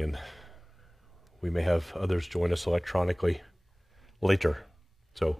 and we may have others join us electronically later. So,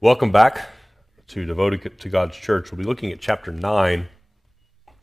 welcome back to Devoted to God's Church. We'll be looking at chapter 9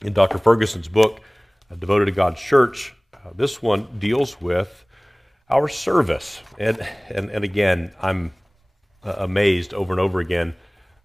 in Dr. Ferguson's book, Devoted to God's Church. Uh, this one deals with our service. And, and, and again, I'm uh, amazed over and over again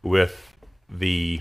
with the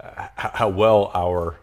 uh, how well our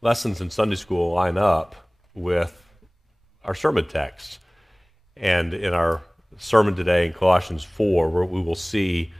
lessons in Sunday school line up with our sermon text. And in our sermon today in Colossians 4, where we will see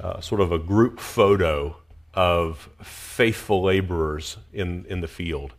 uh, sort of a group photo of faithful laborers in, in the field,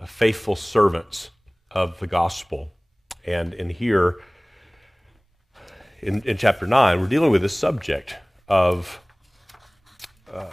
uh, faithful servants of the gospel. And in here, in, in chapter 9, we're dealing with this subject of, uh,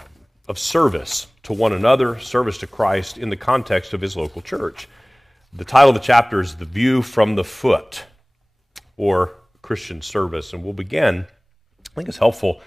of service to one another, service to Christ in the context of his local church. The title of the chapter is The View from the Foot, or Christian Service. And we'll begin, I think it's helpful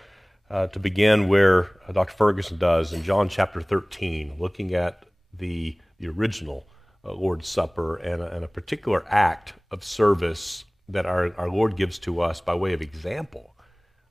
uh, to begin where uh, Dr. Ferguson does in John chapter 13, looking at the, the original uh, Lord's Supper and a, and a, particular act of service that our, our Lord gives to us by way of example.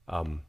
Um,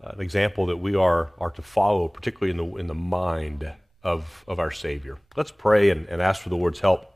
an example that we are, are to follow, particularly in the, in the mind of, of our Savior. Let's pray and, and ask for the Lord's help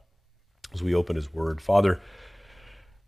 as we open His Word. Father,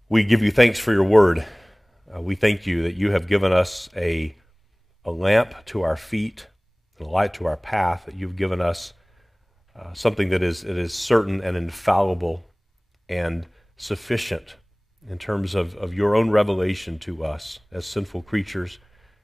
we give you thanks for your Word. Uh, we thank you that you have given us a, a lamp to our feet and a light to our path, that you've given us uh, something that is, it is certain and infallible and sufficient in terms of, of your own revelation to us as sinful creatures.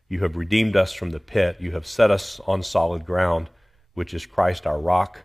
You have redeemed us from the pit. You have set us on solid ground, which is Christ our rock.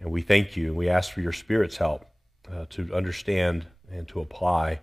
And we thank you and we ask for your Spirit's help uh, to understand and to apply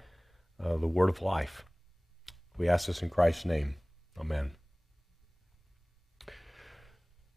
uh, the word of life. We ask this in Christ's name. Amen.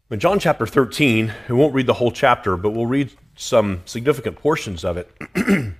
In John chapter 13, we won't read the whole chapter, but we'll read some significant portions of it,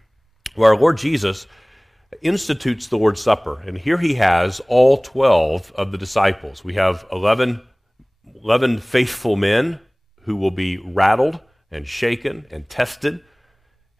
where our Lord Jesus institutes the Lord's Supper. And here he has all 12 of the disciples. We have 11, 11 faithful men who will be rattled and shaken and tested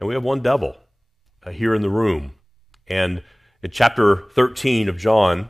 and we have one devil uh, here in the room. And in chapter 13 of John,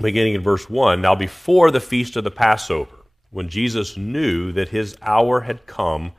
beginning in verse 1, now before the feast of the Passover, when Jesus knew that his hour had come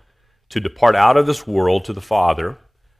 to depart out of this world to the Father,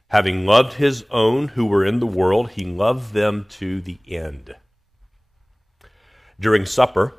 having loved his own who were in the world, he loved them to the end. During supper,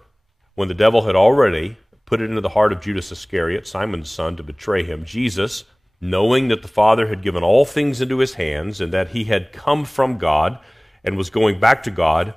when the devil had already put it into the heart of Judas Iscariot, Simon's son, to betray him, Jesus, knowing that the Father had given all things into his hands and that he had come from God and was going back to God,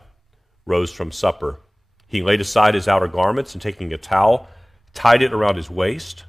rose from supper. He laid aside his outer garments and taking a towel, tied it around his waist.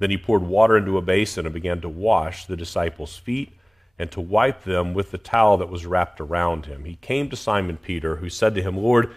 Then he poured water into a basin and began to wash the disciples' feet and to wipe them with the towel that was wrapped around him. He came to Simon Peter, who said to him, Lord,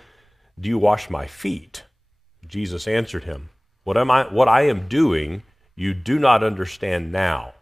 do you wash my feet? Jesus answered him, What, am I, what I am doing you do not understand now,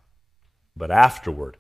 but afterward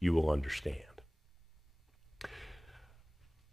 you will understand.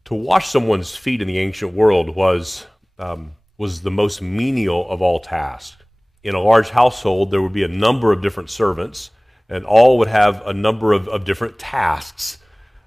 To wash someone's feet in the ancient world was, um, was the most menial of all tasks. In a large household, there would be a number of different servants, and all would have a number of, of different tasks.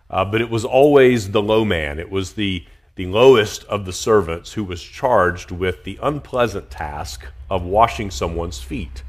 Uh, but it was always the low man. It was the, the lowest of the servants who was charged with the unpleasant task of washing someone's feet.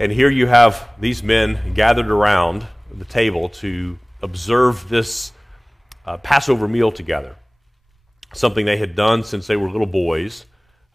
And here you have these men gathered around the table to observe this uh, Passover meal together. Something they had done since they were little boys,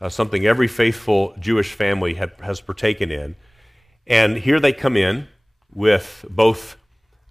uh, something every faithful Jewish family had, has partaken in. And here they come in with both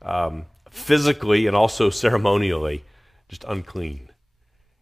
um, physically and also ceremonially just unclean.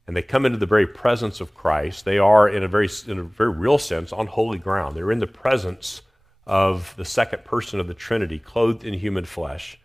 And they come into the very presence of Christ. They are, in a very, in a very real sense, on holy ground. They're in the presence of the second person of the Trinity, clothed in human flesh.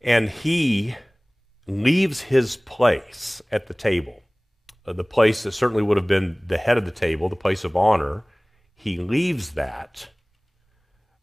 And he leaves his place at the table, uh, the place that certainly would have been the head of the table, the place of honor. He leaves that,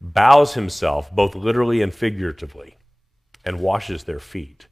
bows himself, both literally and figuratively, and washes their feet.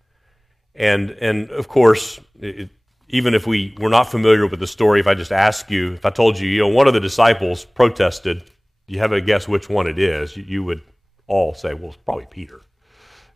And, and of course, it, even if we were not familiar with the story, if I just ask you, if I told you, you know, one of the disciples protested you have a guess which one it is, you, you would all say, well, it's probably Peter.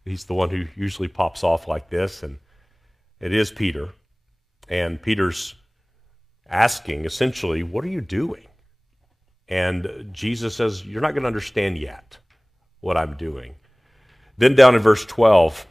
He's the one who usually pops off like this, and it is Peter. And Peter's asking essentially, What are you doing? And Jesus says, You're not going to understand yet what I'm doing. Then down in verse 12,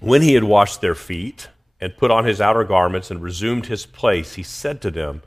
when he had washed their feet and put on his outer garments and resumed his place, he said to them,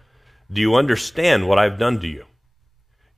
Do you understand what I've done to you?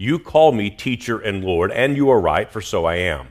You call me teacher and Lord, and you are right, for so I am.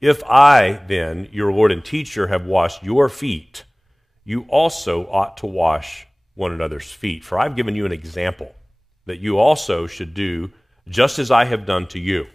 If I, then, your Lord and teacher, have washed your feet, you also ought to wash one another's feet. For I've given you an example that you also should do just as I have done to you.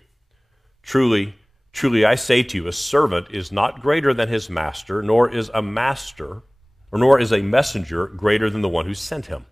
Truly, truly, I say to you, a servant is not greater than his master, nor is a master, or nor is a messenger greater than the one who sent him.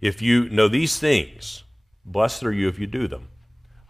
If you know these things, blessed are you if you do them.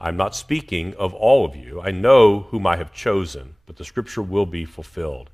I'm not speaking of all of you. I know whom I have chosen, but the scripture will be fulfilled.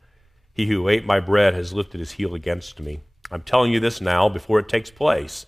He who ate my bread has lifted his heel against me. I'm telling you this now before it takes place,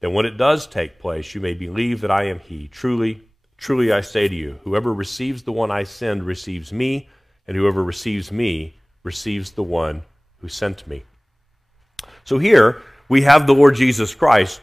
that when it does take place, you may believe that I am he. Truly, truly I say to you, whoever receives the one I send receives me, and whoever receives me receives the one who sent me. So here we have the Lord Jesus Christ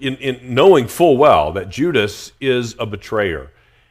in, in knowing full well that Judas is a betrayer,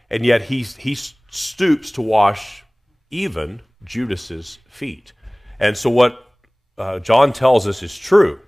and yet he, he stoops to wash even Judas's feet. And so what uh, John tells us is true.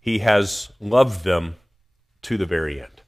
He has loved them to the very end.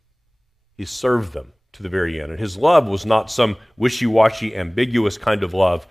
He served them to the very end. And his love was not some wishy washy, ambiguous kind of love,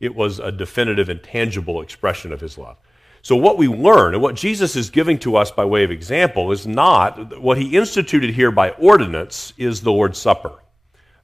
it was a definitive and tangible expression of his love. So, what we learn and what Jesus is giving to us by way of example is not what he instituted here by ordinance is the Lord's Supper.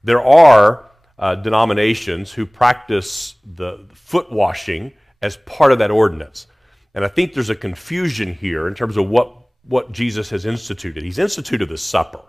There are uh, denominations who practice the foot washing as part of that ordinance. And I think there's a confusion here in terms of what, what Jesus has instituted. He's instituted the supper.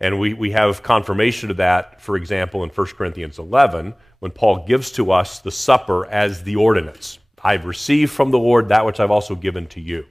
And we, we have confirmation of that, for example, in 1 Corinthians 11, when Paul gives to us the supper as the ordinance. I've received from the Lord that which I've also given to you.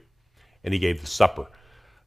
And he gave the supper.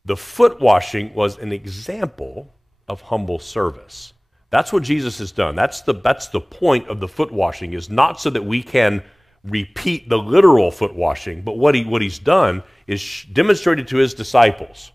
The foot washing was an example of humble service. That's what Jesus has done. That's the, that's the point of the foot washing, is not so that we can repeat the literal foot washing, but what, he, what he's done is demonstrated to his disciples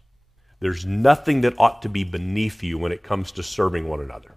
there's nothing that ought to be beneath you when it comes to serving one another.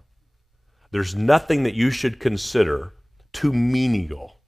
There's nothing that you should consider too menial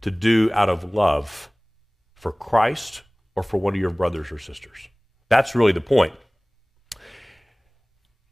to do out of love for Christ or for one of your brothers or sisters. That's really the point.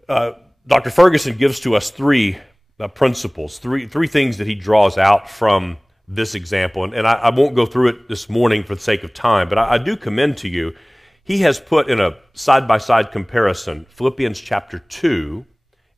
Uh, Dr. Ferguson gives to us three uh, principles, three, three things that he draws out from this example, and, and I, I, won't go through it this morning for the sake of time, but I, I do commend to you. He has put in a side by side comparison Philippians chapter 2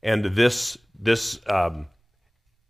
and this, this um,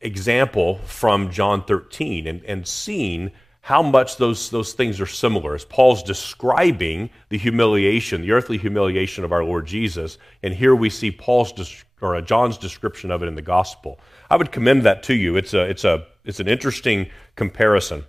example from John 13 and, and seen how much those, those things are similar. As Paul's describing the humiliation, the earthly humiliation of our Lord Jesus, and here we see Paul's or John's description of it in the gospel. I would commend that to you. It's a, it's a it's an interesting comparison.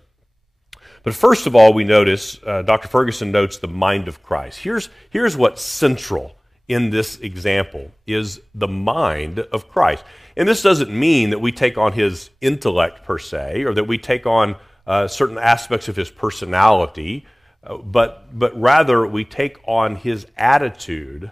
But first of all, we notice, uh, Dr. Ferguson notes the mind of Christ. Here's, here's what's central in this example is the mind of Christ. And this doesn't mean that we take on his intellect per se, or that we take on uh, certain aspects of his personality, uh, but, but rather we take on his attitude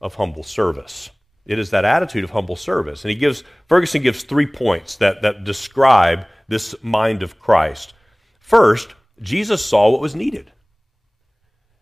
of humble service. It is that attitude of humble service. And he gives, Ferguson gives three points that, that describe this mind of Christ. First, Jesus saw what was needed.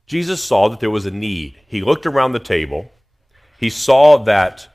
Jesus saw that there was a need. He looked around the table. He saw that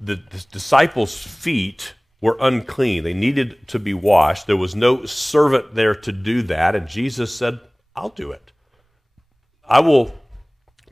the, the disciples' feet were unclean. They needed to be washed. There was no servant there to do that. And Jesus said, I'll do it. I will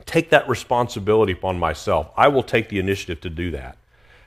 take that responsibility upon myself. I will take the initiative to do that.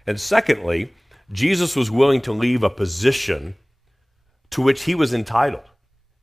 And secondly, Jesus was willing to leave a position to which he was entitled.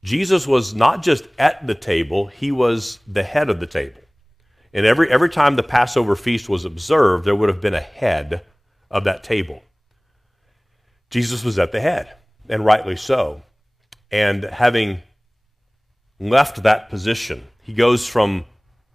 Jesus was not just at the table, he was the head of the table. And every, every time the Passover feast was observed, there would have been a head of that table. Jesus was at the head, and rightly so. And having left that position, he goes from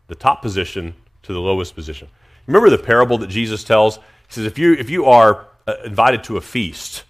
the top position to the lowest position. Remember the parable that Jesus tells? He says, if you, if you are uh, invited to a feast,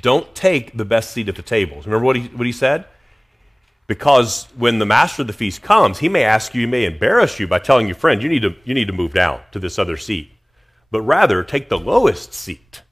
don't take the best seat at the table. Remember what he, what he said? Because when the master of the feast comes, he may ask you, he may embarrass you by telling your friend, you need to, you need to move down to this other seat. But rather, take the lowest seat.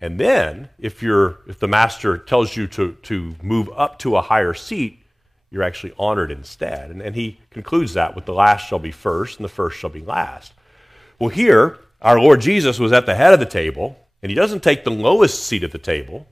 And then, if, you're, if the master tells you to, to move up to a higher seat, you're actually honored instead. And, and he concludes that with the last shall be first and the first shall be last. Well, here, our Lord Jesus was at the head of the table, and he doesn't take the lowest seat at the table.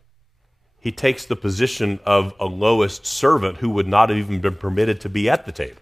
He takes the position of a lowest servant who would not have even been permitted to be at the table.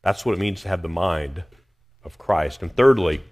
That's what it means to have the mind of Christ. And thirdly,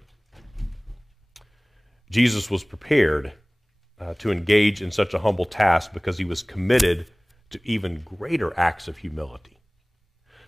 Jesus was prepared uh, to engage in such a humble task because he was committed to even greater acts of humility.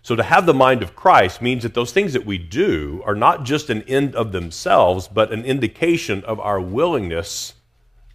So, to have the mind of Christ means that those things that we do are not just an end of themselves, but an indication of our willingness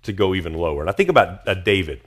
to go even lower. And I think about uh, David.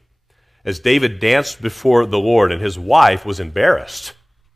As David danced before the Lord, and his wife was embarrassed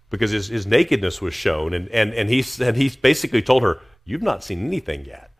because his, his nakedness was shown, and, and, and, he, and he basically told her, You've not seen anything yet.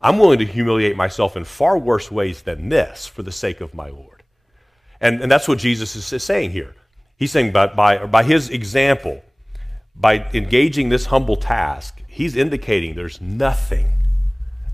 I'm willing to humiliate myself in far worse ways than this for the sake of my Lord. And, and that's what Jesus is saying here. He's saying by, by, by his example, by engaging this humble task, he's indicating there's nothing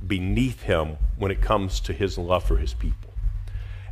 beneath him when it comes to his love for his people.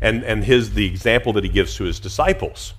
And, and his, the example that he gives to his disciples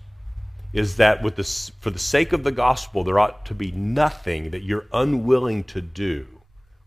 is that with this, for the sake of the gospel, there ought to be nothing that you're unwilling to do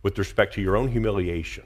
with respect to your own humiliation.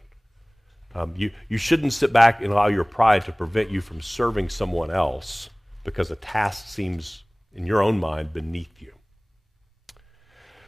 Um, you, you shouldn't sit back and allow your pride to prevent you from serving someone else because a task seems, in your own mind, beneath you.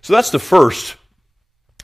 So that's the first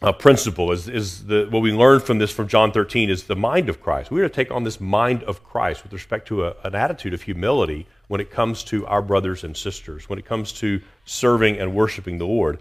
uh, principle is, is the, what we learn from this from John 13 is the mind of Christ. We're to take on this mind of Christ with respect to a, an attitude of humility when it comes to our brothers and sisters, when it comes to serving and worshiping the Lord.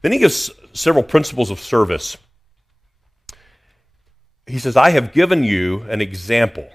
Then he gives several principles of service. He says, I have given you an example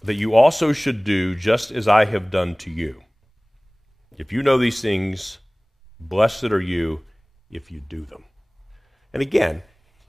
that you also should do just as I have done to you. If you know these things, blessed are you if you do them. And again,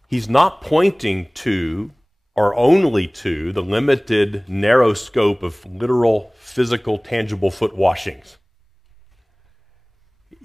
he's not pointing to or only to the limited, narrow scope of literal, physical, tangible foot washings.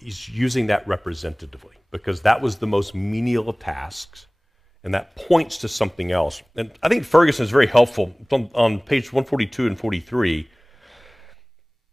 He's using that representatively because that was the most menial of tasks and that points to something else. And I think Ferguson is very helpful. On, on, page 142 and 43,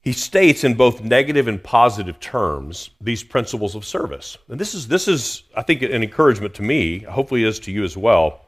he states in both negative and positive terms these principles of service. And this is, this is, I think, an encouragement to me, hopefully it is to you as well.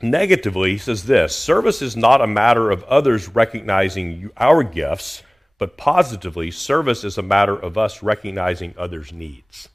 Negatively, he says this service is not a matter of others recognizing our gifts, but positively, service is a matter of us recognizing others' needs.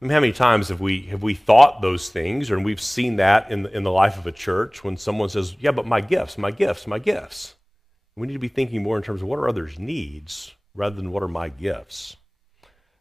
I mean, how many times have we, have we thought those things, or we've seen that in, in the life of a church when someone says, Yeah, but my gifts, my gifts, my gifts. We need to be thinking more in terms of what are others' needs rather than what are my gifts.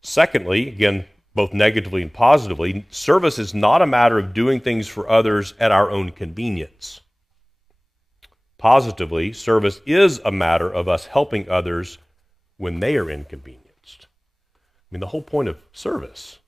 Secondly, again, both negatively and positively, service is not a matter of doing things for others at our own convenience. Positively, service is a matter of us helping others when they are inconvenienced. I mean, the whole point of service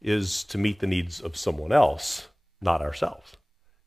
is to meet the needs of someone else, not ourselves.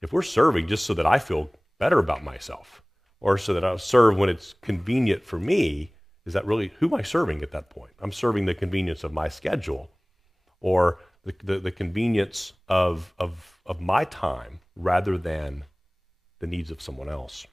If we're serving just so that I feel better about myself or so that I'll serve when it's convenient for me, is that really who am I serving at that point? I'm serving the convenience of my schedule or the, the, the convenience of, of, of my time rather than the needs of someone else.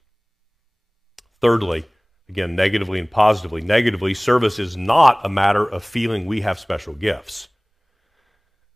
Thirdly, again, negatively and positively. Negatively, service is not a matter of feeling we have special gifts.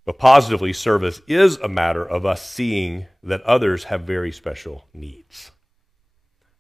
But positively, service is a matter of us seeing that others have very special needs.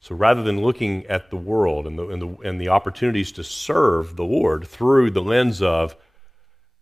So rather than looking at the world and the, and the, and the opportunities to serve the Lord through the lens of,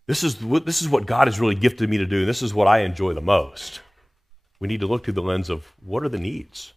this is, what, this is what God has really gifted me to do, and this is what I enjoy the most, we need to look through the lens of what are the needs?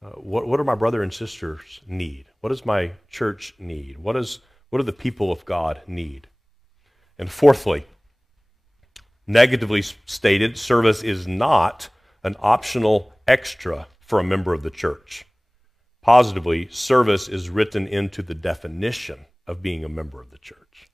Uh, what, what do my brother and sisters need? What does my church need? What, is, what do the people of God need? And fourthly, Negatively stated, service is not an optional extra for a member of the church. Positively, service is written into the definition of being a member of the church.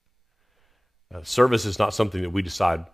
Uh, service is not something that we decide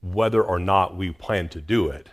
whether or not we plan to do it.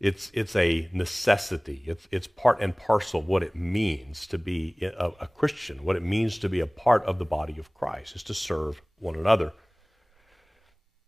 It's, it's a necessity. It's, it's part and parcel what it means to be a, a Christian, what it means to be a part of the body of Christ, is to serve one another.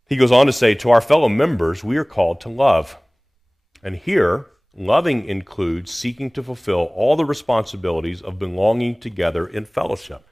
He goes on to say, To our fellow members, we are called to love. And here, loving includes seeking to fulfill all the responsibilities of belonging together in fellowship.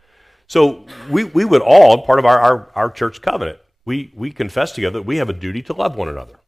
So we, we would all, part of our, our, our church covenant, we, we confess together that we have a duty to love one another.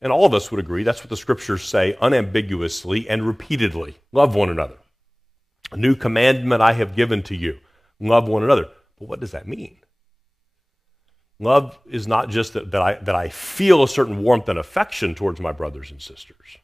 And all of us would agree that's what the scriptures say unambiguously and repeatedly love one another. A new commandment I have given to you love one another. But what does that mean? Love is not just that, that, I, that I feel a certain warmth and affection towards my brothers and sisters,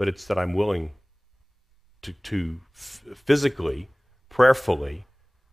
but it's that I'm willing to, to physically, prayerfully,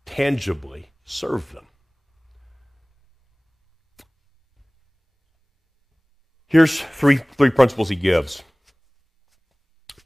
tangibly serve them. Here's three, three principles he gives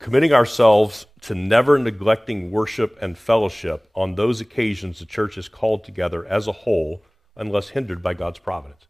committing ourselves to never neglecting worship and fellowship on those occasions the church is called together as a whole unless hindered by God's providence.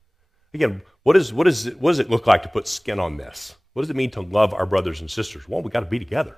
Again, what, is, what, is it, what does it look like to put skin on this? What does it mean to love our brothers and sisters? Well, we got to be together.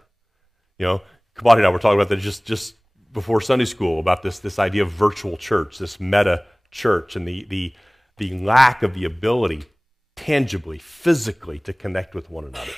You know, Kabati and I were talking about that just, just before Sunday school about this, this idea of virtual church, this meta church, and the, the, the lack of the ability tangibly, physically to connect with one another,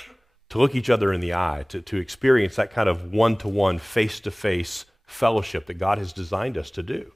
to look each other in the eye, to, to experience that kind of one to one, face to face fellowship that God has designed us to do.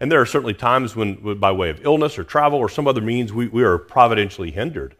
And there are certainly times when, by way of illness or travel or some other means, we, we are providentially hindered.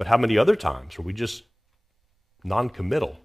But how many other times are we just non committal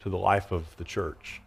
to the life of the church?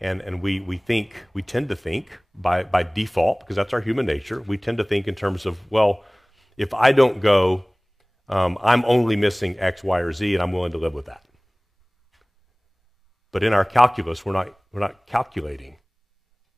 And, and we, we think, we tend to think by, by default, because that's our human nature, we tend to think in terms of, well, if I don't go, um, I'm only missing X, Y, or Z, and I'm willing to live with that. But in our calculus, we're not, we're not calculating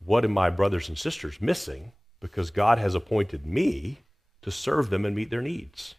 what are my brothers and sisters missing because God has appointed me to serve them and meet their needs.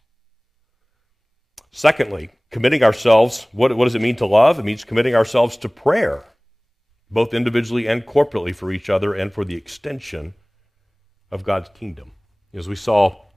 Secondly, committing ourselves, what, what does it mean to love? It means committing ourselves to prayer, both individually and corporately for each other and for the extension of God's kingdom. As we saw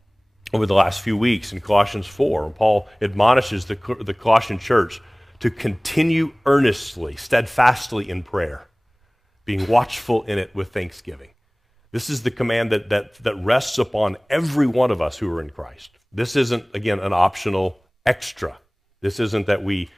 over the last few weeks in Colossians 4. Paul admonishes the, the Colossian church to continue earnestly, steadfastly in prayer, being watchful in it with thanksgiving. This is the command that, that, that rests upon every one of us who are in Christ. This isn't, again, an optional extra. This isn't that we,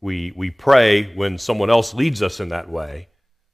we, we pray when someone else leads us in that way,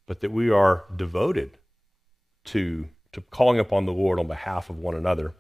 but that we are devoted to, to calling upon the Lord on behalf of one another.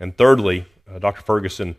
And thirdly, uh, Dr. Ferguson,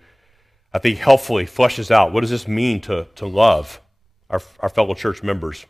I think, helpfully fleshes out what does this mean to, to love our, our fellow church members?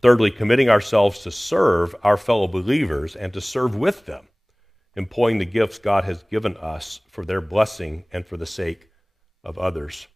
Thirdly, committing ourselves to serve our fellow believers and to serve with them, employing the gifts God has given us for their blessing and for the sake of others.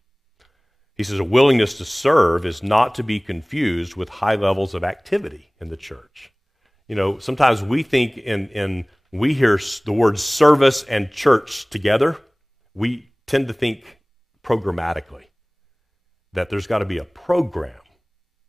He says a willingness to serve is not to be confused with high levels of activity in the church. You know, sometimes we think in, in we hear the words service and church together, we tend to think programmatically that there's got to be a program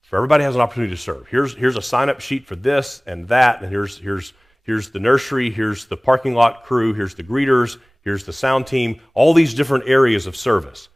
for everybody has an opportunity to serve. Here's, here's a sign up sheet for this and that, and here's, here's, here's the nursery, here's the parking lot crew, here's the greeters, here's the sound team, all these different areas of service.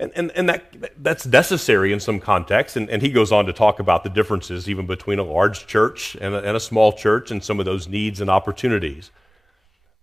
And, and, and that, that's necessary in some contexts. And, and he goes on to talk about the differences even between a large church and a, and a small church and some of those needs and opportunities.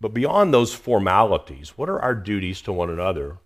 But beyond those formalities, what are our duties to one another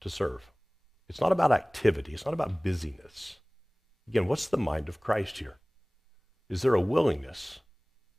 to serve? It's not about activity, it's not about busyness. Again, what's the mind of Christ here? Is there a willingness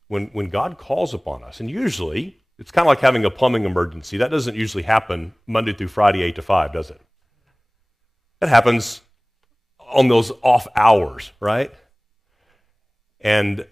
when, when God calls upon us? And usually, it's kind of like having a plumbing emergency. That doesn't usually happen Monday through Friday, 8 to 5, does it? That happens on those off hours, right? And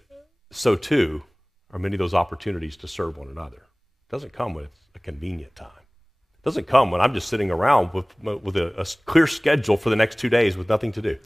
so too are many of those opportunities to serve one another. It doesn't come when it's a convenient time. It doesn't come when I'm just sitting around with, with a, a clear schedule for the next two days with nothing to do.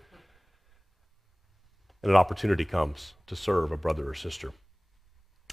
And an opportunity comes to serve a brother or sister.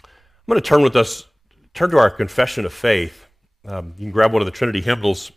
I'm going to turn with us, turn to our confession of faith. Um, you can grab one of the Trinity hymnals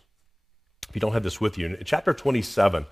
if you don't have this with you, in chapter 27,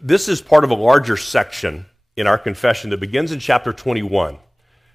this is part of a larger section in our confession that begins in chapter 21.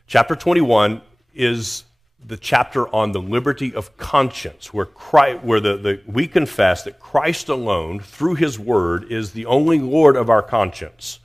Chapter 21 is the chapter on the liberty of conscience, where, Christ, where the, the, we confess that Christ alone, through his word, is the only Lord of our conscience.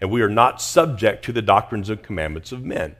And we are not subject to the doctrines and commandments of men.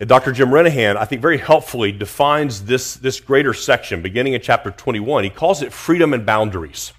And Dr. Jim Renihan, I think, very helpfully defines this, this greater section beginning in chapter 21. He calls it freedom and boundaries.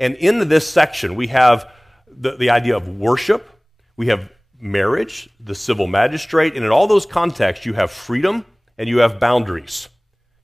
And in this section, we have the, the idea of worship, we have marriage, the civil magistrate, and in all those contexts, you have freedom and you have boundaries.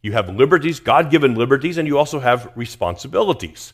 You have liberties, God given liberties, and you also have responsibilities.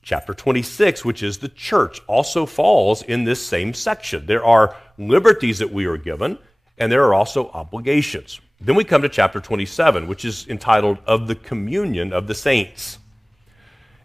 Chapter 26, which is the church, also falls in this same section. There are liberties that we are given, and there are also obligations. Then we come to chapter 27, which is entitled Of the Communion of the Saints.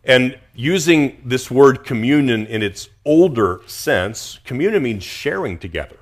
And using this word communion in its older sense, communion means sharing together,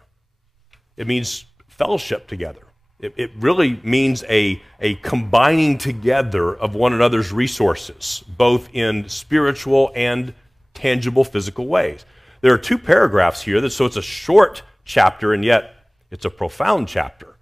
it means fellowship together. It, it really means a, a combining together of one another's resources, both in spiritual and tangible physical ways. There are two paragraphs here, that, so it's a short chapter, and yet it's a profound chapter.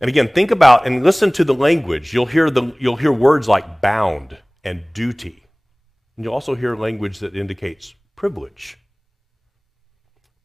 And again, think about and listen to the language. You'll hear, the, you'll hear words like bound and duty. And you'll also hear language that indicates privilege.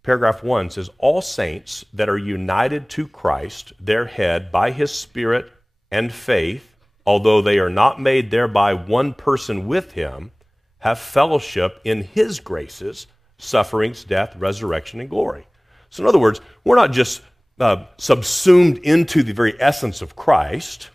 Paragraph 1 says, All saints that are united to Christ, their head, by his Spirit and faith, although they are not made thereby one person with him, have fellowship in his graces, sufferings, death, resurrection, and glory. So, in other words, we're not just uh, subsumed into the very essence of Christ,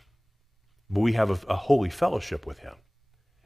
but we have a, a holy fellowship with Him.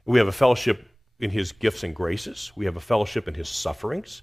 We have a fellowship in His gifts and graces, we have a fellowship in His sufferings,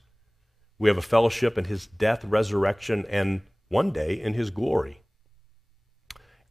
we have a fellowship in His death, resurrection, and one day in His glory.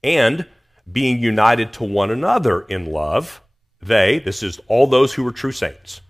And being united to one another in love, they, this is all those who are true saints,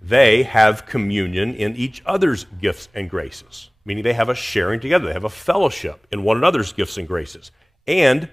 they have communion in each other's gifts and graces meaning they have a sharing together, they have a fellowship in one another's gifts and graces, and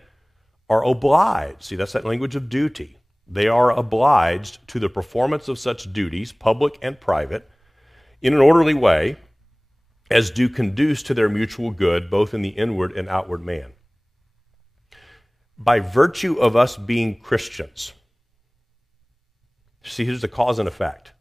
are obliged. See, that's that language of duty. They are obliged to the performance of such duties, public and private, in an orderly way, as do conduce to their mutual good, both in the inward and outward man. By virtue of us being Christians, see, here's the cause and effect.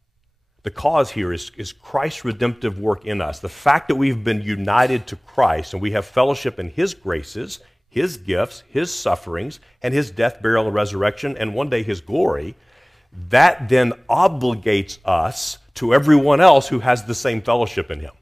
The cause here is, is Christ's redemptive work in us. The fact that we've been united to Christ and we have fellowship in His graces, His gifts, His sufferings, and His death, burial, and resurrection, and one day His glory, that then obligates us to everyone else who has the same fellowship in Him.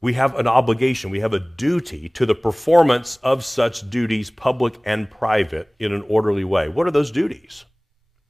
We have an obligation, we have a duty to the performance of such duties, public and private, in an orderly way. What are those duties?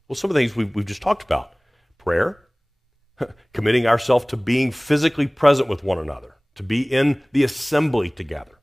Well, some of the things we've, we've just talked about prayer, committing ourselves to being physically present with one another, to be in the assembly together,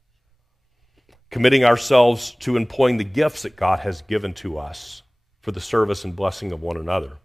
committing ourselves to employing the gifts that God has given to us for the service and blessing of one another.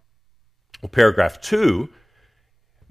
Well, paragraph two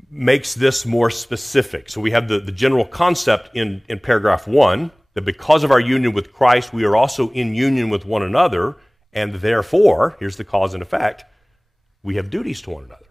makes this more specific. So we have the, the general concept in, in paragraph one that because of our union with Christ, we are also in union with one another, and therefore, here's the cause and effect, we have duties to one another.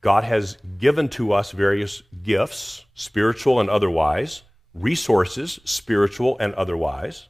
God has given to us various gifts, spiritual and otherwise, resources, spiritual and otherwise,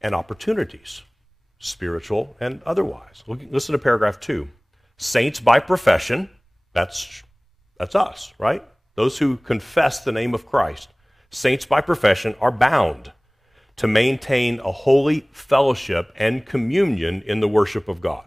and opportunities, spiritual and otherwise. Listen to paragraph two. Saints by profession, that's, that's us, right? Those who confess the name of Christ. Saints by profession are bound to maintain a holy fellowship and communion in the worship of God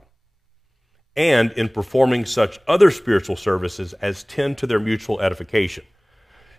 and in performing such other spiritual services as tend to their mutual edification.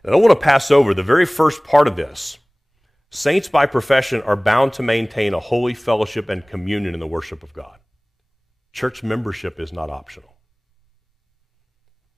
And I want to pass over the very first part of this. Saints by profession are bound to maintain a holy fellowship and communion in the worship of God. Church membership is not optional.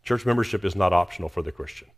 Church membership is not optional for the Christian.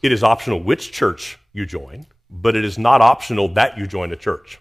It is optional which church you join, but it is not optional that you join a church.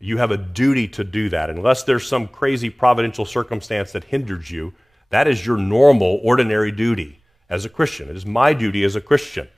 You have a duty to do that. Unless there's some crazy providential circumstance that hinders you, that is your normal, ordinary duty as a Christian. It is my duty as a Christian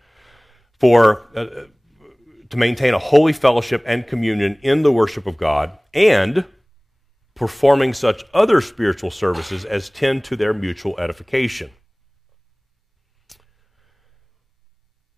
for uh, to maintain a holy fellowship and communion in the worship of God and performing such other spiritual services as tend to their mutual edification.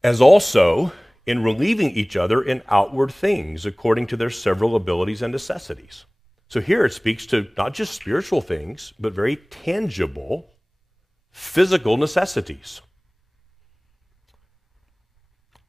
As also in relieving each other in outward things according to their several abilities and necessities. So here it speaks to not just spiritual things, but very tangible physical necessities.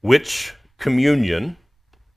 Which communion,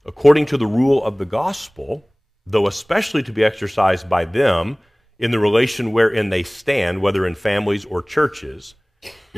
according to the rule of the gospel, though especially to be exercised by them in the relation wherein they stand, whether in families or churches,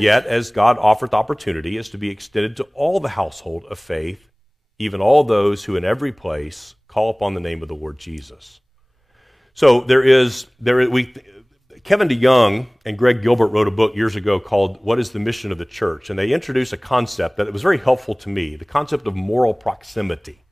Yet, as God offereth opportunity, is to be extended to all the household of faith, even all those who in every place call upon the name of the Lord Jesus. So there is, there is, we, Kevin DeYoung and Greg Gilbert wrote a book years ago called What is the Mission of the Church? And they introduced a concept that was very helpful to me the concept of moral proximity.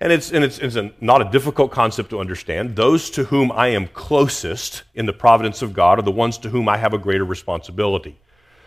And it's, and it's, it's a, not a difficult concept to understand. Those to whom I am closest in the providence of God are the ones to whom I have a greater responsibility.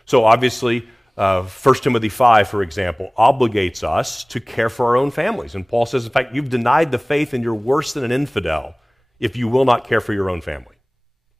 So obviously, uh, 1 Timothy 5, for example, obligates us to care for our own families. And Paul says, in fact, you've denied the faith and you're worse than an infidel if you will not care for your own family.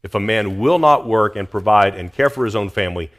If a man will not work and provide and care for his own family,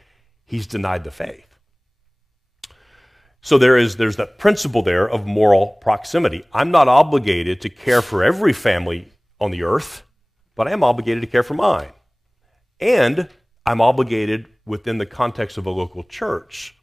he's denied the faith. So there is there's that principle there of moral proximity. I'm not obligated to care for every family on the earth, but I am obligated to care for mine. And I'm obligated within the context of a local church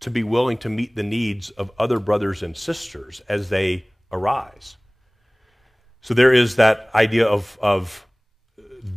to be willing to meet the needs of other brothers and sisters as they arise. So there is that idea of, of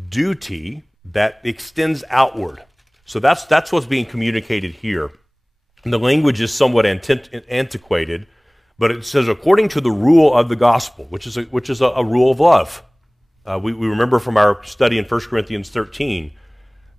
duty that extends outward. So that's, that's what's being communicated here. And the language is somewhat antiquated, but it says, according to the rule of the gospel, which is a, which is a, a rule of love. Uh, we, we remember from our study in 1 Corinthians 13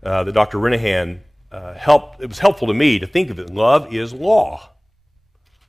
uh, that Dr. Renihan uh, helped, it was helpful to me to think of it. Love is law.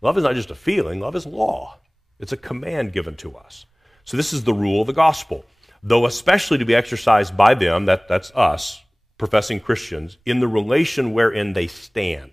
Love is not just a feeling, love is law. It's a command given to us. So this is the rule of the gospel. Though especially to be exercised by them, that, that's us, professing Christians, in the relation wherein they stand.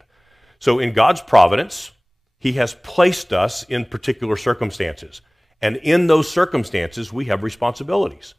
So in God's providence, He has placed us in particular circumstances. And in those circumstances, we have responsibilities.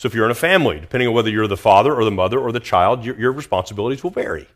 So if you're in a family, depending on whether you're the father or the mother or the child, your, your responsibilities will vary.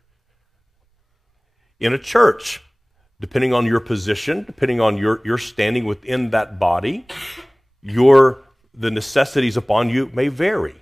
In a church, depending on your position, depending on your, your standing within that body, your, the necessities upon you may vary.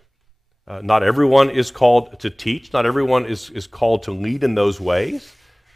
Uh, not everyone is called to teach, not everyone is, is called to lead in those ways,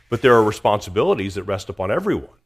but there are responsibilities that rest upon everyone.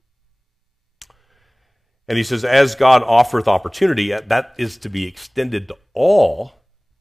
And he says, as God offereth opportunity, uh, that is to be extended to all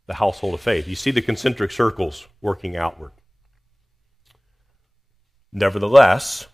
the household of faith. You see the concentric circles working outward. Nevertheless,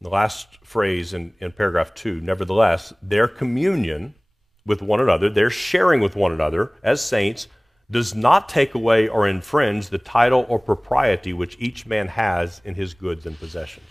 the last phrase in, in paragraph two, nevertheless, their communion with one another, their sharing with one another as saints, does not take away or infringe the title or propriety which each man has in his goods and possessions.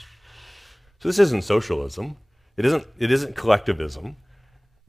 So this isn't socialism. It isn't, it isn't collectivism.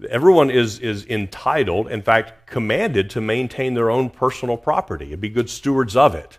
Everyone is, is entitled, in fact, commanded to maintain their own personal property and be good stewards of it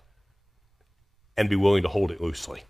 and be willing to hold it loosely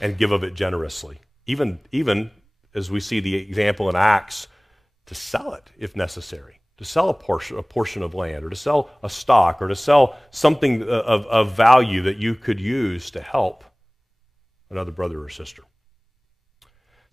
and give of it generously. Even, even as we see the example in Acts, to sell it if necessary, to sell a portion, a portion of land or to sell a stock or to sell something of, of value that you could use to help another brother or sister.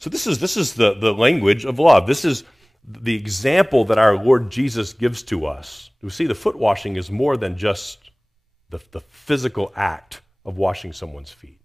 So this is, this is the, the language of love. This is the example that our Lord Jesus gives to us. We see the foot washing is more than just the, the physical act of washing someone's feet.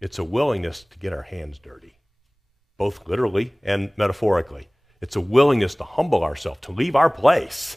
It's a willingness to get our hands dirty, both literally and metaphorically. It's a willingness to humble ourselves, to leave our place.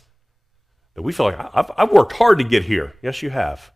That we feel like, I've, I've worked hard to get here. Yes, you have.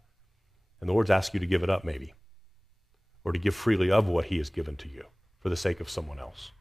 And the Lord's asked you to give it up, maybe, or to give freely of what He has given to you for the sake of someone else.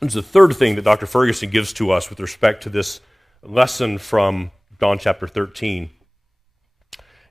There's the third thing that Dr. Ferguson gives to us with respect to this lesson from John chapter 13.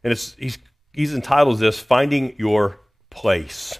And it's, he's, he's entitled this Finding Your Place.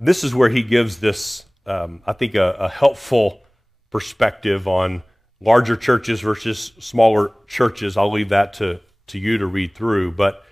This is where he gives this, um, I think, a, a helpful perspective on larger churches versus smaller churches. I'll leave that to, to you to read through. But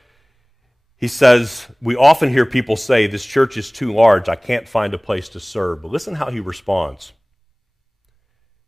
he says, We often hear people say, This church is too large, I can't find a place to serve. But listen how he responds.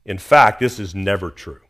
In fact, this is never true.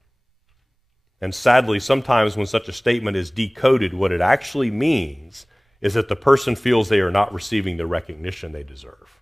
And sadly, sometimes when such a statement is decoded, what it actually means is that the person feels they are not receiving the recognition they deserve.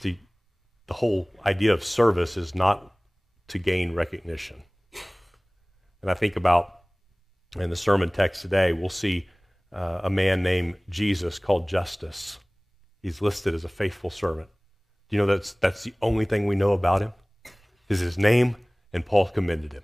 See, the whole idea of service is not to gain recognition. And I think about in the sermon text today, we'll see uh, a man named Jesus called Justus. He's listed as a faithful servant. Do you know that's, that's the only thing we know about him? Is his name, and Paul commended him.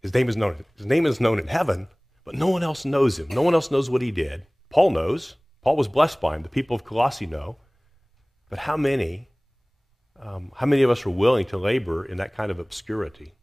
His name is known. His name is known in heaven, but no one else knows him. No one else knows what he did. Paul knows. Paul was blessed by him. The people of Colossae know. But how many, um, how many of us are willing to labor in that kind of obscurity?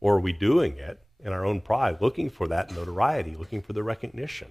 Or are we doing it in our own pride, looking for that notoriety, looking for the recognition?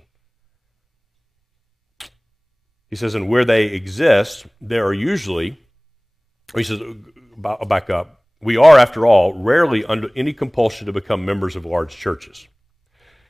He says, and where they exist, there are usually, he says, back up, we are, after all, rarely under any compulsion to become members of large churches.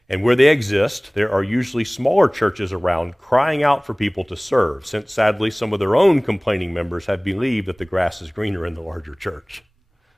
And where they exist, there are usually smaller churches around crying out for people to serve, since sadly some of their own complaining members have believed that the grass is greener in the larger church.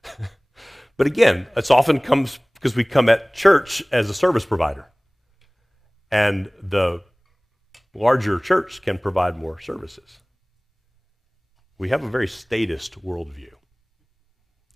but again, it's often comes because we come at church as a service provider. And the larger church can provide more services. We have a very statist worldview.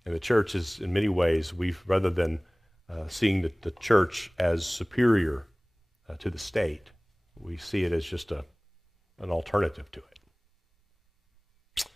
And the church is, in many ways, we've, rather than uh, seeing the, the, church as superior uh, to the state. We see it as just a, an alternative to it.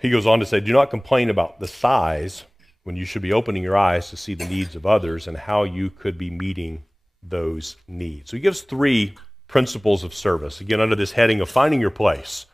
He goes on to say, Do not complain about the size when you should be opening your eyes to see the needs of others and how you could be meeting those needs. So he gives three principles of service, again, under this heading of finding your place.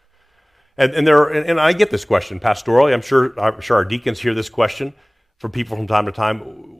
And, and, there, and, and I get this question pastorally. I'm sure, I'm sure our deacons hear this question from people from time to time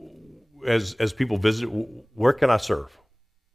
as, as people visit where can I serve?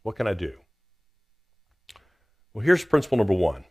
What can I do? Well, here's principle number one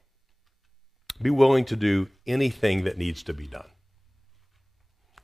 be willing to do anything that needs to be done.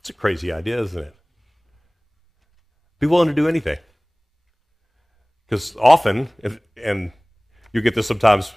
It's a crazy idea, isn't it? Be willing to do anything. Because often, if, and you get this sometimes,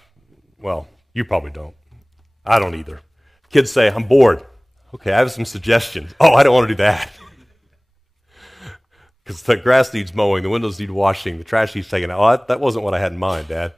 well, you probably don't. I don't either. Kids say, I'm bored. Okay, I have some suggestions. Oh, I don't want to do that. because the grass needs mowing, the windows need washing, the trash needs taken out. Oh, that, that wasn't what I had in mind, Dad.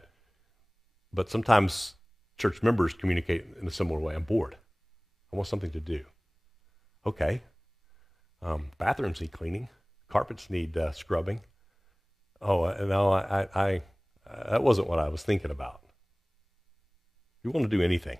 But sometimes church members communicate in a similar way. I'm bored. I want something to do. Okay. Um, bathrooms need cleaning. Carpets need uh, scrubbing. Oh, uh, no, I, I, I that wasn't what I was thinking about. You want to do anything.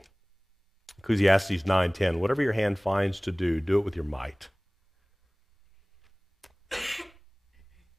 Ecclesiastes 9:10, whatever your hand finds to do, do it with your might.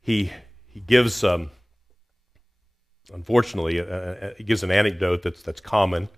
he, he gives, um, unfortunately, uh, uh, he gives an anecdote that's, that's common.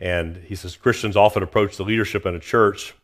And he says Christians often approach the leadership in a church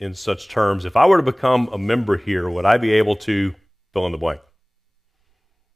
in such terms if I were to become a member here, would I be able to fill in the blank?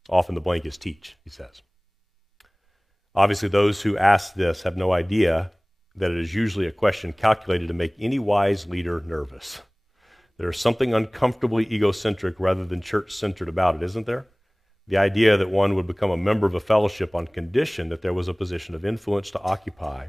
Often the blank is teach, he says. Obviously, those who ask this have no idea that it is usually a question calculated to make any wise leader nervous. There's something uncomfortably egocentric rather than church centered about it, isn't there? The idea that one would become a member of a fellowship on condition that there was a position of influence to occupy,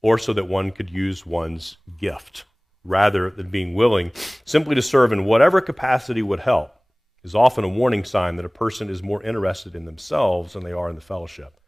or so that one could use one's gift, rather than being willing simply to serve in whatever capacity would help, is often a warning sign that a person is more interested in themselves than they are in the fellowship.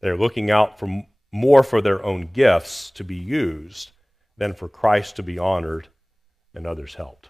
They're looking out for more for their own gifts to be used than for Christ to be honored and others helped.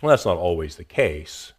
Well, that's not always the case,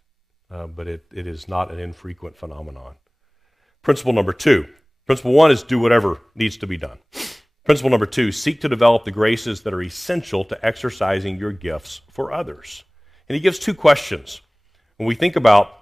uh, but it, it is not an infrequent phenomenon. Principle number two. Principle one is do whatever needs to be done. Principle number two seek to develop the graces that are essential to exercising your gifts for others. And he gives two questions. When we think about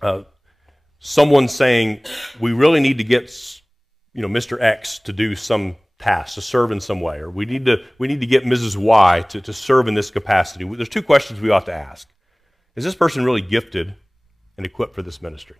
uh, someone saying, we really need to get you know, Mr. X to do some task, to serve in some way, or we need to, we need to get Mrs. Y to, to serve in this capacity. There's two questions we ought to ask. Is this person really gifted and equipped for this ministry?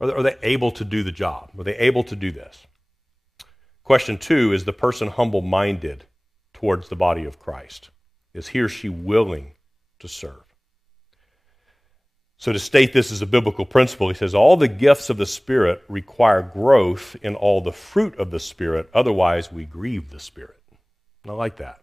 Are they, are they able to do the job? Are they able to do this? Question two is the person humble minded towards the body of Christ? Is he or she willing to serve? So, to state this as a biblical principle, he says, All the gifts of the Spirit require growth in all the fruit of the Spirit, otherwise, we grieve the Spirit. I like that.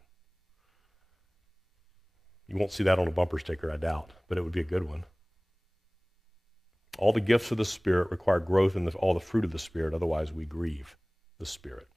You won't see that on a bumper sticker, I doubt, but it would be a good one. All the gifts of the Spirit require growth in the, all the fruit of the Spirit, otherwise, we grieve the Spirit.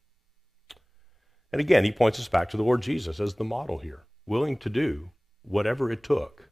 And again, he points us back to the Lord Jesus as the model here, willing to do whatever it took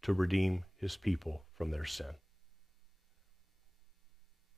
to redeem his people from their sin.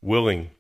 Willing,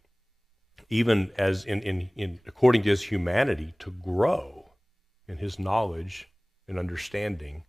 even as in, in, in according to his humanity, to grow in his knowledge and understanding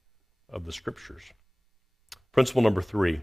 of the scriptures. Principle number three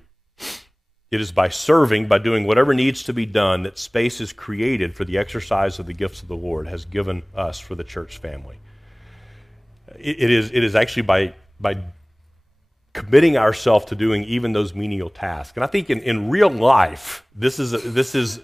it is by serving, by doing whatever needs to be done, that space is created for the exercise of the gifts of the Lord has given us for the church family. it, it is, it is actually by, by committing ourselves to doing even those menial tasks. And I think in, in real life, this is, this is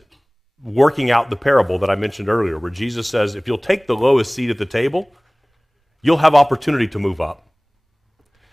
working out the parable that I mentioned earlier, where Jesus says, if you'll take the lowest seat at the table, you'll have opportunity to move up.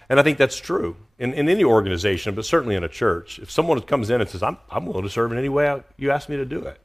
And I think that's true in, in any organization, but certainly in a church. If someone comes in and says, I'm, I'm willing to serve in any way you ask me to do it,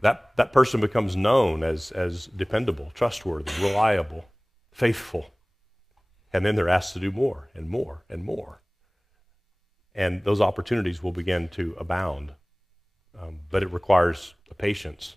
that, that person becomes known as, as dependable, trustworthy, reliable, faithful. And then they're asked to do more and more and more. And those opportunities will begin to abound. Um, but it requires patience.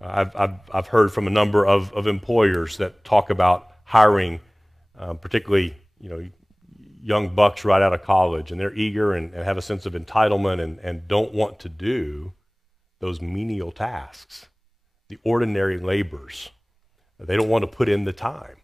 Uh, I've, I've, I've heard from a number of, of employers that talk about hiring um, particularly you know young bucks right out of college, and they're eager and, and have a sense of entitlement and, and don't want to do those menial tasks, the ordinary labors. They don't want to put in the time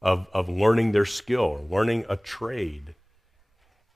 of, of learning their skill, or learning a trade.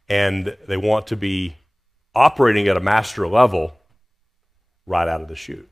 And they want to be operating at a master level right out of the chute.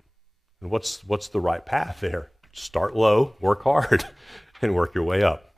And what's, what's the right path there? Start low, work hard, and work your way up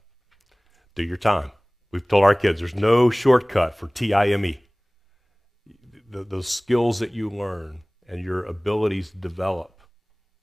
do your time. We've told our kids there's no shortcut for TIME. The, those skills that you learn and your abilities develop,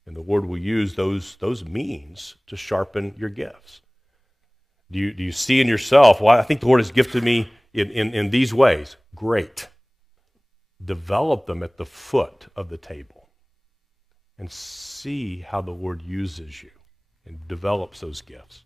and the Lord will use those, those means to sharpen your gifts. Do you, do you see in yourself, well, I think the Lord has gifted me in, in, in these ways? Great. Develop them at the foot of the table and see how the Lord uses you and develops those gifts.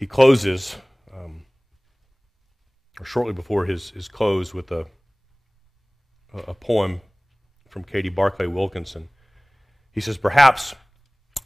He closes, um, or shortly before his, his close, with a, a poem from Katie Barclay Wilkinson. He says, Perhaps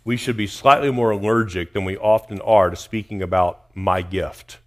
we should be slightly more allergic than we often are to speaking about my gift,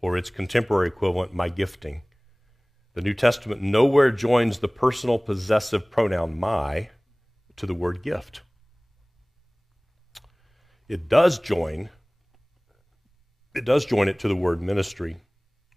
or its contemporary equivalent, my gifting. The New Testament nowhere joins the personal possessive pronoun my to the word gift. It does join it does join it to the word ministry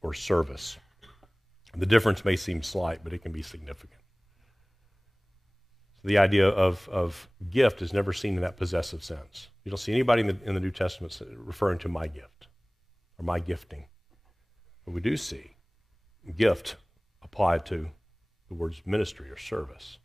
or service. The difference may seem slight, but it can be significant. So the idea of, of gift is never seen in that possessive sense. You don't see anybody in the, in the New Testament referring to my gift or my gifting. But we do see gift applied to the words ministry or service.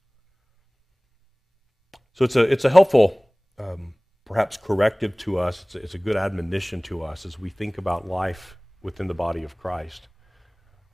So it's a, it's a helpful um, perhaps corrective to us. It's a, it's a, good admonition to us as we think about life within the body of Christ.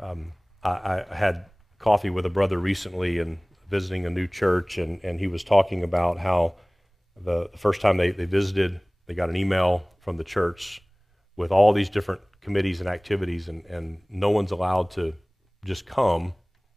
Um, I, I, had coffee with a brother recently and visiting a new church, and, and he was talking about how the, the first time they, they visited, they got an email from the church with all these different committees and activities, and, and no one's allowed to just come.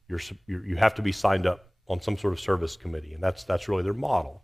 You're, you have to be signed up on some sort of service committee, and that's, that's really their model.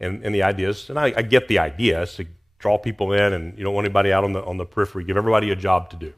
And, and the idea is, and I, I get the idea, is to draw people in and you don't want anybody out on the, on the periphery. Give everybody a job to do.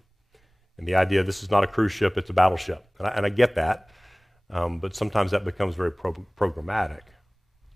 And the idea, this is not a cruise ship, it's a battleship. And I, and I get that. Um, but sometimes that becomes very pro- programmatic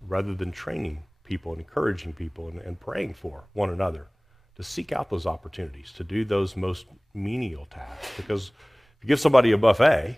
rather than training people and encouraging people and, and praying for one another to seek out those opportunities to do those most menial tasks. Because if you give somebody a buffet,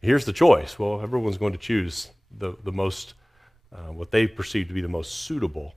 here's the choice. Well, everyone's going to choose the, the most uh, what they perceive to be the most suitable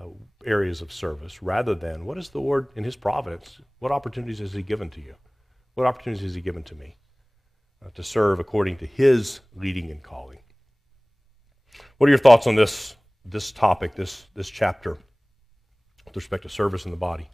uh, areas of service rather than what is the Lord in His providence? What opportunities has He given to you? What opportunities has He given to me uh, to serve according to His leading and calling? What are your thoughts on this, this topic, this, this chapter with respect to service in the body?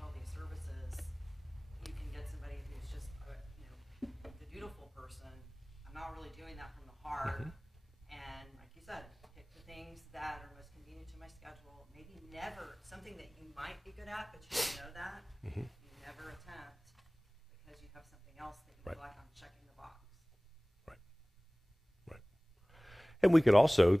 And we could also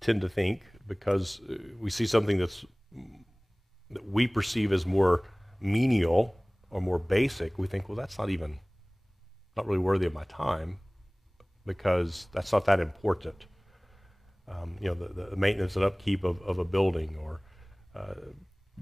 tend to think because uh, we see something that's that we perceive as more menial or more basic, we think, well, that's not even not really worthy of my time because that's not that important. Um, you know, the, the, maintenance and upkeep of, of a building or uh,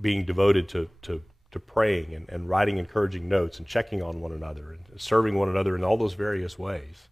being devoted to, to, to praying and, and writing encouraging notes and checking on one another and serving one another in all those various ways.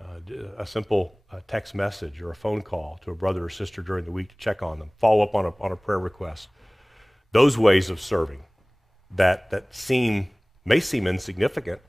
Uh, a simple uh, text message or a phone call to a brother or sister during the week to check on them, follow up on a, on a prayer request. Those ways of serving that, that seem, may seem insignificant,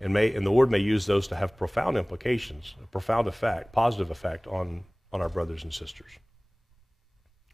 and, may, and the Lord may use those to have profound implications, a profound effect, positive effect on, on our brothers and sisters.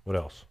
What else?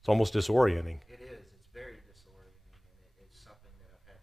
It's almost disorienting. It is. It's very disorienting, and it, it's something that I've had.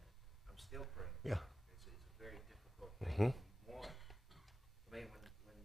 I'm still praying. Yeah. It's, it's a very difficult thing. Mm-hmm. You want. I mean, when when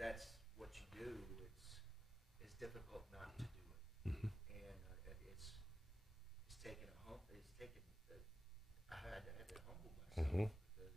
that's what you do, it's it's difficult not to do it, mm-hmm. and uh, it's it's taken a hum. It's taken. A, I had to, I had to humble myself mm-hmm. because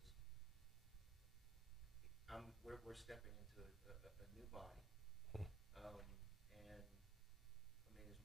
I'm we're, we're stepping into a, a, a new body. Hmm. Um,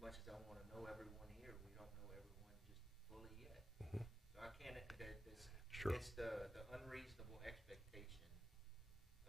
much as I want to know everyone here, we don't know everyone just fully yet. Mm-hmm. So I can't. This, sure. It's the the unreasonable expectation,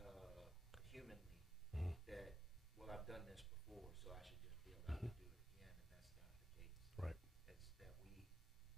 uh, humanly, mm-hmm. that well I've done this before, so I should just be allowed mm-hmm. to do it again, and that's not the case. Right. It's that we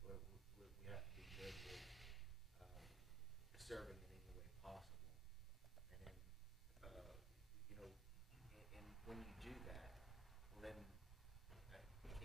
we we have to be good with um, serving in any way possible, and then uh, you know, and, and when you do that, well then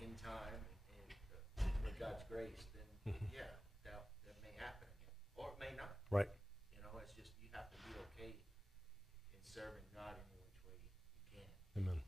in time and uh, with God's grace, then mm-hmm. yeah, that that may happen again, or it may not. Right. You know, it's just you have to be okay in serving God in which way you can. Amen.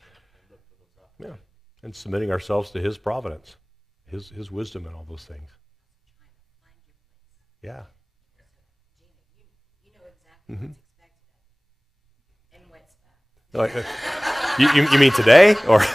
And look for those opportunities. Yeah, and submitting ourselves to His providence, His His wisdom, and all those things. Yeah. Mm-hmm. Like, uh, you, you, you, mean today or?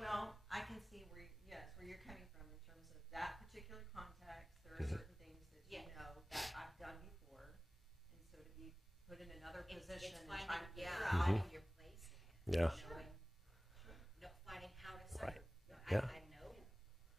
well, I can see where yes, where you're coming from in terms of that particular context. There are mm-hmm. certain things that you know that I've done before, and so to be put in another position it's, it's and trying to figure yeah, out mm-hmm. your place. Yeah. Knowing, finding how to serve. Right. yeah. I, I know.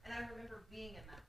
And I remember being in that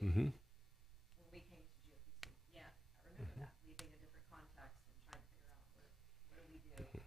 Mm-hmm. When we came to GOPC. Yeah, I remember mm-hmm. that, leaving a different context and trying to figure out what, what do we do. Mm-hmm.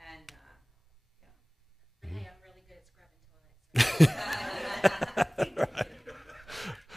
And, uh, yeah. Hey, I'm really good at scrubbing toilets.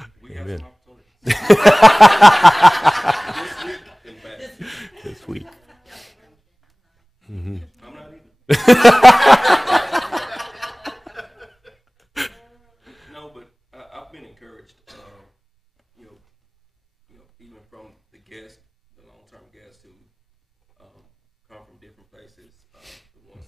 we have Amen. some opportunities. this week.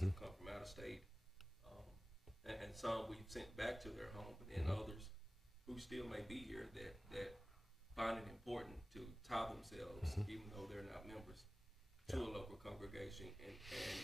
Mm-hmm. I'm not and, some we've sent back to their home, but then mm-hmm. others who still may be here that that find it important to tie themselves, mm-hmm. even though they're not members, to yeah. a local congregation and, and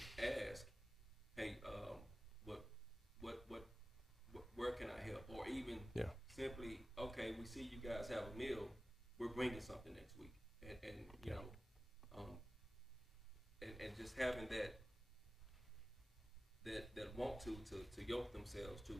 ask, hey, um, what, what, what, what, where can I help? Or even yeah. simply, okay, we see you guys have a meal, we're bringing something next week, and, and you yeah. know, um, and, and just having that that, that want to, to to yoke themselves to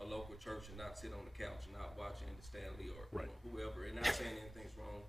a local church and not sit on the couch and not watch the Stanley or right. whoever, and not saying anything's wrong.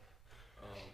Um,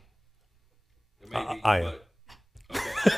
be, I but, okay.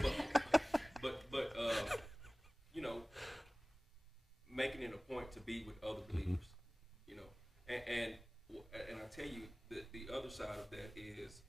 but, but but uh, you know, making it a point to be with other mm-hmm. believers, mm-hmm. you know, and, and and I tell you the the other side of that is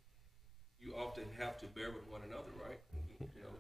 you often have to bear with one another, right? Mm-hmm. You know,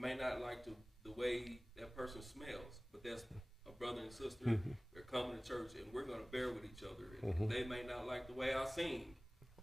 may not like the, the way that person smells, but that's a brother and sister. Mm-hmm. They're coming to church, and we're going to bear with each other. And mm-hmm. They may not like the way I sing,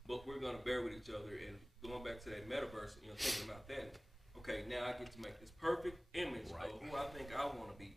but we're going to bear with each other. And going back to that metaverse, you know, thinking about that. Okay, now I get to make this perfect image right. of who I think I want to be.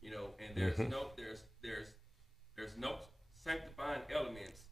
You know, and there's mm-hmm. no there's there's there's no sanctifying elements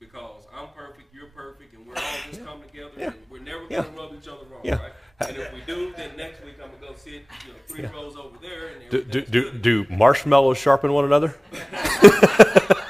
because I'm perfect, you're perfect, and we're all just come together, yeah. and we're never gonna yeah. rub each other wrong, yeah. right? And if we do, then next week I'm gonna go sit, you know, three yeah. rows over there, and do do, do, do marshmallows sharpen one another? Exactly.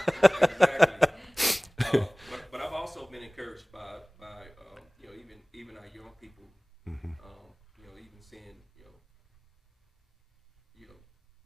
Uh, but, but, I've also been encouraged by, by um, you know, even even our young people, mm-hmm. um, you know, you know,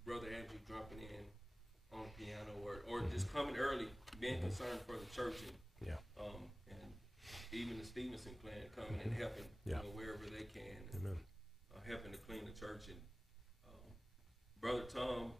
Brother Andrew jumping in on the piano or or just coming early, being concerned for the church. Yeah. And even seeing, you know, you know, Brother Tom,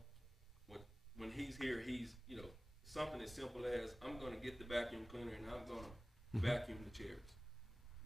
when when he's here, he's you know something as simple as I'm going to get the vacuum cleaner and I'm going to mm-hmm. vacuum the chairs.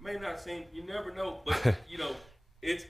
May not seem, you never know, but you know it's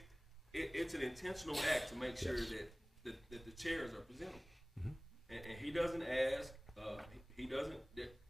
it, it's an intentional act to make sure yes. that, that, that the chairs are presentable. Mm-hmm. And, and, he doesn't ask. Uh, he doesn't.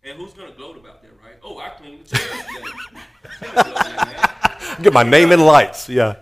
And who's going to gloat about that, right? Oh, I cleaned the chairs. Get my name in lights. Yeah.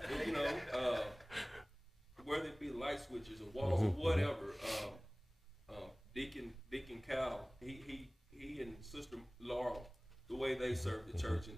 Way they serve the church and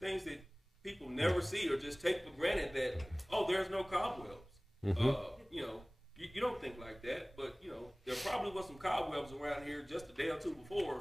things that people never see or just take for granted that oh there's no cobwebs mm-hmm. uh, you know you, you, don't think like that but you know there probably was some cobwebs around here just a day or two before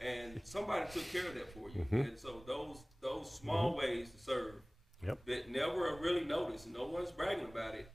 and somebody took care of that for you mm-hmm. and so those those small mm-hmm. ways to serve yep. that never are really noticed no one's bragging about it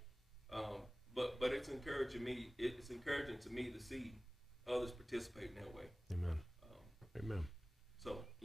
um, but but it's encouraging me it's encouraging to me to see others participate in that way amen um, amen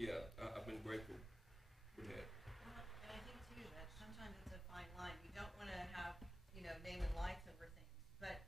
yeah, I, have been grateful for that. and I think too that sometimes it's a fine line. You don't want to have you know name and lights over things, but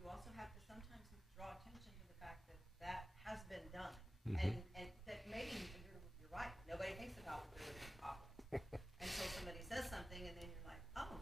you also have to sometimes draw attention to the fact that that has been done, mm-hmm. and and that maybe you're, you're right. Nobody thinks about the problem until somebody says something, and then you're like, oh,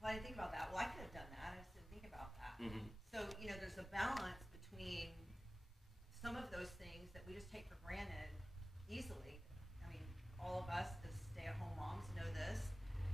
well, I didn't think about that. Well, I could have done that. I just didn't think about that. Mm-hmm. So you know, there's a balance between some of those things that we just take for granted easily. I mean, all of us as stay-at-home moms know this,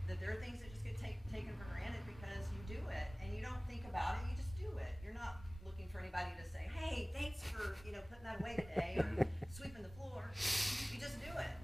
that there are things that just get take, taken for granted because you do it and you don't think about it, you just do it. You're not looking for anybody to say, hey, thanks for, you know, putting that away today or sweeping the floor. You just do it.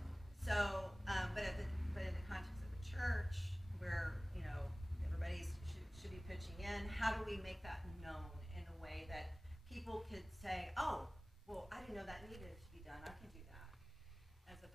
So, um, but, the, but in the context of the church, where, you know, everybody should, should be pitching in, how do we make that known in a way that people could say, oh, well, I didn't know that needed to be done. I can do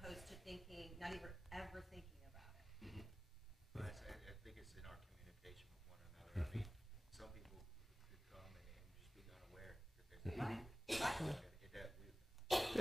opposed to thinking, not even ever thinking about it. Mm-hmm. I, I think it's in our communication with one another. I mean, some people could come and, and just be unaware that there's a Right, right. that we,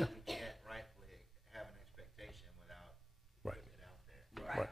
we can't rightfully have an expectation without Right. putting it out there. Right.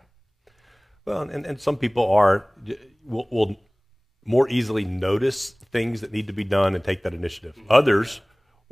Well, and, and some people are will, will more easily notice things that need to be done and take that initiative. Mm-hmm. Others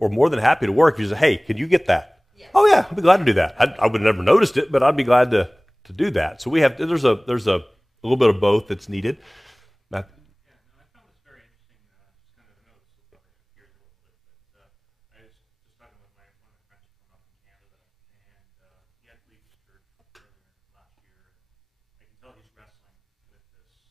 are more than happy to work. You say, "Hey, can you get that?" Oh yeah, I'd be glad to do that. I, I would have never noticed it, but I'd be glad to to do that. So we have there's a there's a, a little bit of both that's needed.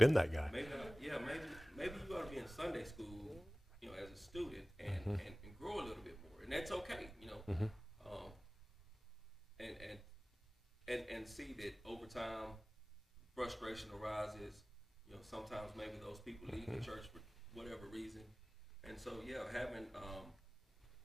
want to tell them. I've been that guy. Maybe yeah, maybe maybe you ought to be in Sunday school, you know, as a student and, and, and grow a little bit more, and that's okay, you know. Um, and and and and see that over time, frustration arises. You know, sometimes maybe those people leave the church for whatever reason, and so yeah, having um,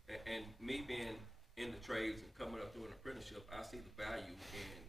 and, and me being in the trades and coming up through an apprenticeship, I see the value in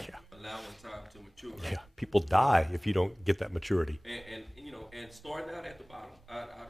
Yeah. allowing time to mature. Yeah, people die if you don't get that maturity. and, and you know, and starting out at the bottom. I, I,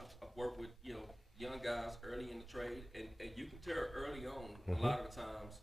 I've, I've worked with you know young guys early in the trade, and, and you can tell early on a lot of the times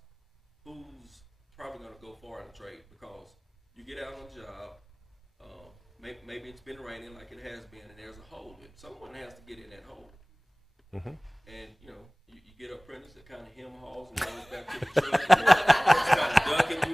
who's probably going to go far in the trade because you get out on the job. Uh, maybe, maybe it's been raining like it has been, and there's a hole. And someone has to get in that hole. And you know, you, you get apprentice that kind of hem hauls and goes back to the truck. kind of ducking, you.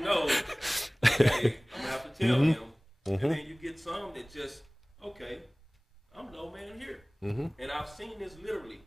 Okay, I'm gonna have to tell mm-hmm. him. And mm-hmm. then you get some that just, okay, I'm low man here, mm-hmm. and I've seen this literally.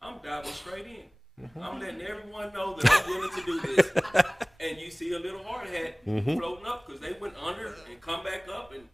I'm diving straight in. I'm letting everyone know that I'm willing to do this. and you see a little hard hat floating up because they went under and come back up and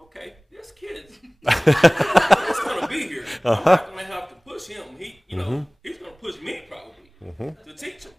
okay, this kid's he's gonna be here. I'm uh-huh. not gonna have to push him. He, you know, he's gonna push me probably to teach him.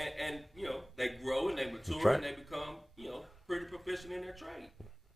And, and you know, they grow and they mature right. and they become, you know, pretty proficient in their trade.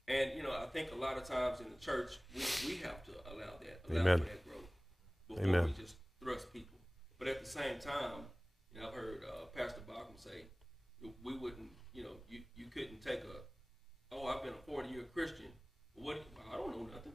And you know, I think a lot of times in the church, we, we have to allow that, allow Amen. for that growth before Amen. we just thrust people. But at the same time, you know, I've heard uh, Pastor Bachman say, we wouldn't, you know, you, you couldn't take a, oh, I've been a 40 year Christian. What? I don't know nothing.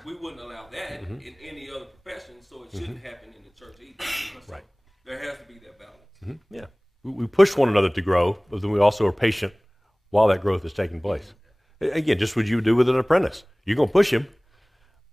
we wouldn't allow that in any other profession, so it shouldn't happen in the church either. you know, so Right. There has to be that balance. Yeah. We, push one another to grow, but then we also are patient while that growth is taking place. Again, just what you would do with an apprentice. You're going to push him,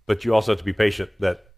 but you also have to be patient that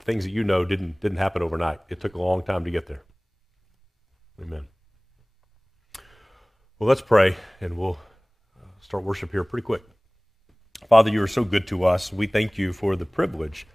things that you know didn't, didn't happen overnight. It took a long time to get there. Amen. Well, let's pray, and we'll uh, start worship here pretty quick. Father, you are so good to us. We thank you for the privilege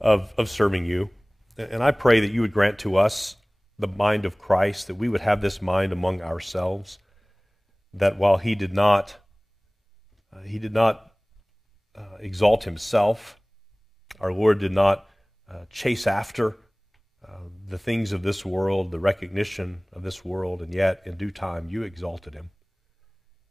of, of serving you. And I pray that you would grant to us the mind of Christ, that we would have this mind among ourselves, that while he did not, uh, he did not uh, exalt himself, our Lord did not uh, chase after uh, the things of this world, the recognition of this world, and yet in due time you exalted him.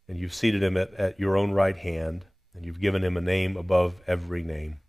And you've seated him at, at your own right hand, and you've given him a name above every name.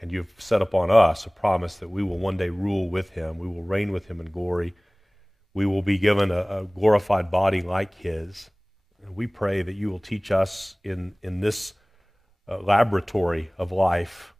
And you've set upon us a promise that we will one day rule with him. We will reign with him in glory. We will be given a, a glorified body like his. And we pray that you will teach us in, in this uh, laboratory of life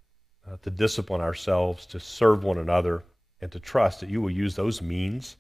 uh, to discipline ourselves, to serve one another, and to trust that you will use those means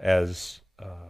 as uh,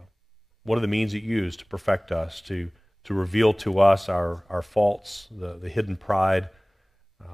one of the means that you use to perfect us, to, to reveal to us our, our faults, the, the hidden pride,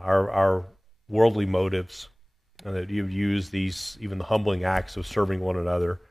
our, our worldly motives, and that you use these, even the humbling acts of serving one another,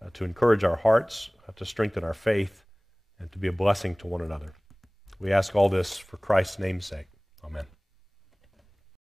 uh, to encourage our hearts, uh, to strengthen our faith, and to be a blessing to one another. We ask all this for Christ's name's sake.